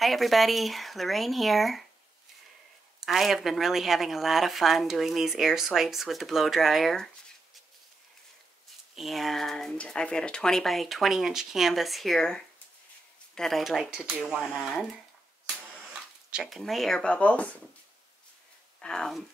Hi everybody, Lorraine here. I have been really having a lot of fun doing these air swipes with the blow dryer. And I've got a 20 by 20 inch canvas here that I'd like to do one on. Checking my air bubbles. Um,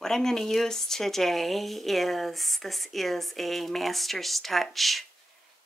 what I'm going to use today is, this is a Master's Touch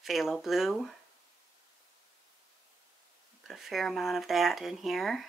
Phthalo Blue a fair amount of that in here.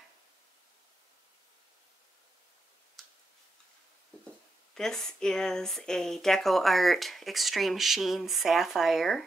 This is a Deco Art Extreme Sheen Sapphire.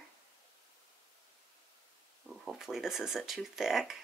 Ooh, hopefully this isn't too thick.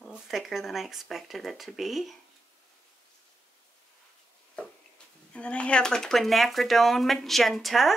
A little thicker than I expected it to be. And then I have a quinacridone magenta.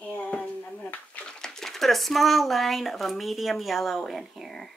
And I'm going to put a small line of a medium yellow in here.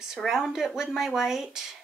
surround it with my white.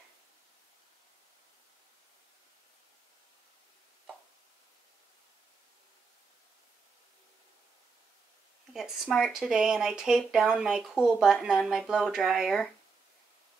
I got smart today and I taped down my cool button on my blow dryer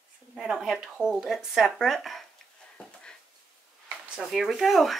so I don't have to hold it separate. So here we go.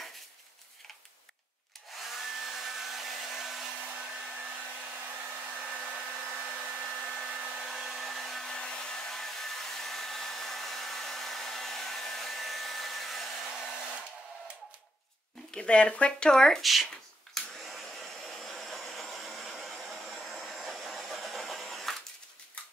Give that a quick torch.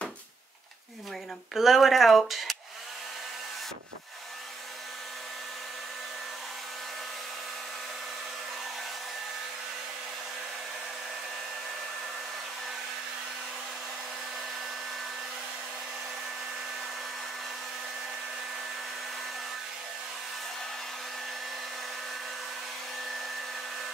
And we're going to blow it out.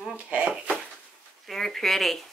Okay, very pretty.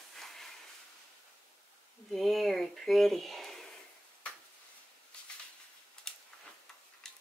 Very pretty.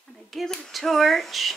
I'm to give it a torch.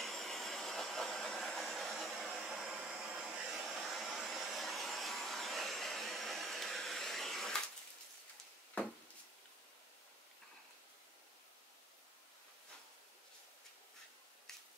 I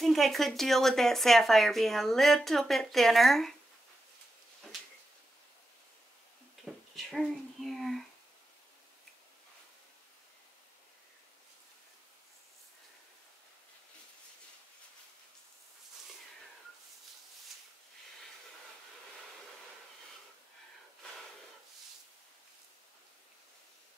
think I could deal with that sapphire being a little bit thinner. turn here.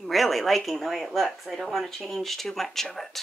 I'm really liking the way it looks. I don't want to change too much of it.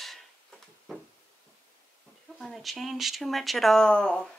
Don't want to change too much at all.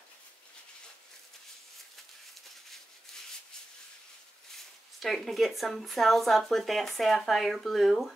Starting to get some cells up with that sapphire blue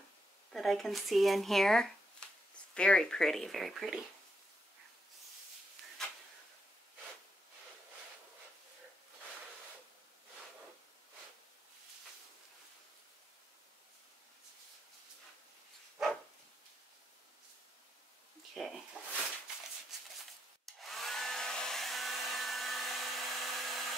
that I can see in here. It's very pretty, very pretty. Okay.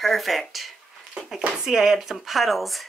Perfect. I can see I had some puddles.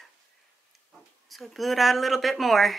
So I blew it out a little bit more.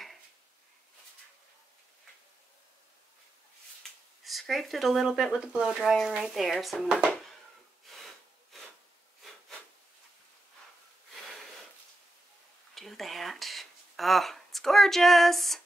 Scraped it a little bit with the blow dryer right there, so I'm gonna do that. Oh, it's gorgeous.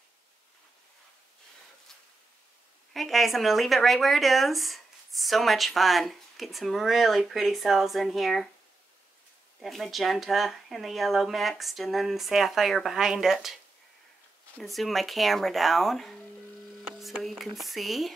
Alright guys, I'm going to leave it right where it is. It's so much fun. Getting some really pretty cells in here. That magenta and the yellow mixed and then the sapphire behind it. To zoom my camera down so you can see.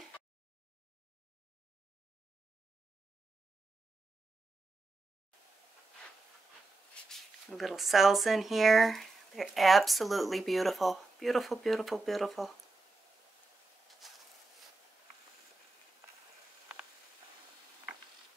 Little cells in here. They're absolutely beautiful. Beautiful, beautiful, beautiful.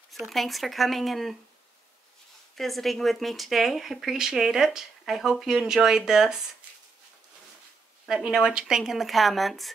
So thanks for coming and visiting with me today. I appreciate it. I hope you enjoyed this. Let me know what you think in the comments.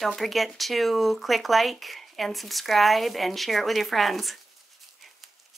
Don't forget to click like and subscribe and share it with your friends.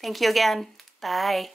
Thank you again. Bye.